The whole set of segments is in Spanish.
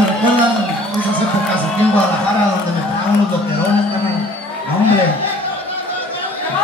me recuerdan esas épocas aquí en Guadalajara donde me pegaron los loterones, carnal. Hombre.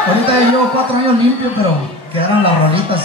Ahorita llevo cuatro años limpio, pero quedaron las rolitas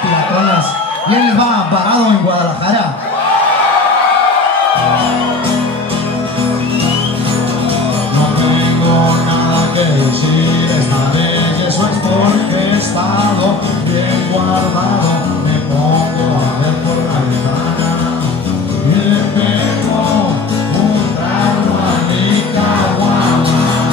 piratonas. Bien les va parado en Guadalajara. No tengo nada que.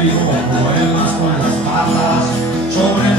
Escribo poemas con las patas sobre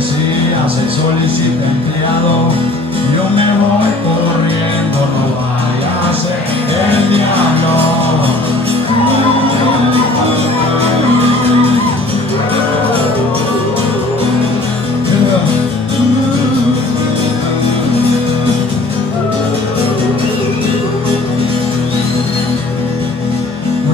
poesías, el solicita empleado, yo me voy por